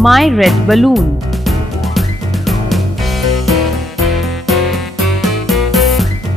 My red balloon.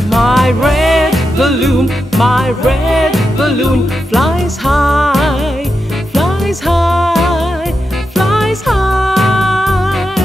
My red balloon, my red balloon flies high, flies high, flies high.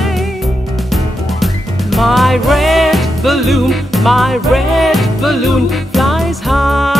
My red balloon, my red balloon flies high,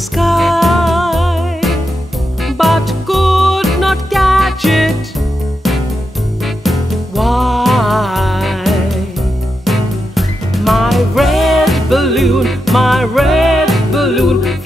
sky, but could not catch it. Why? My red balloon, my red balloon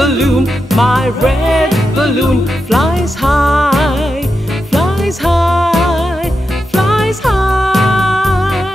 balloon, my red balloon flies high, flies high, flies high.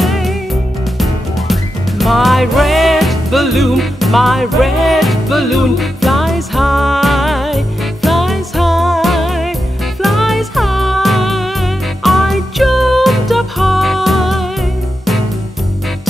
My red balloon, my red balloon flies high, flies high, flies high. I jumped up high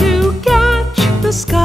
to catch the sky.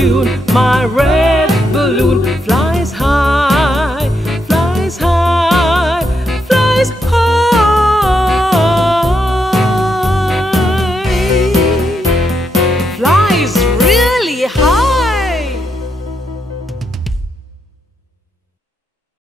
balloon, my red.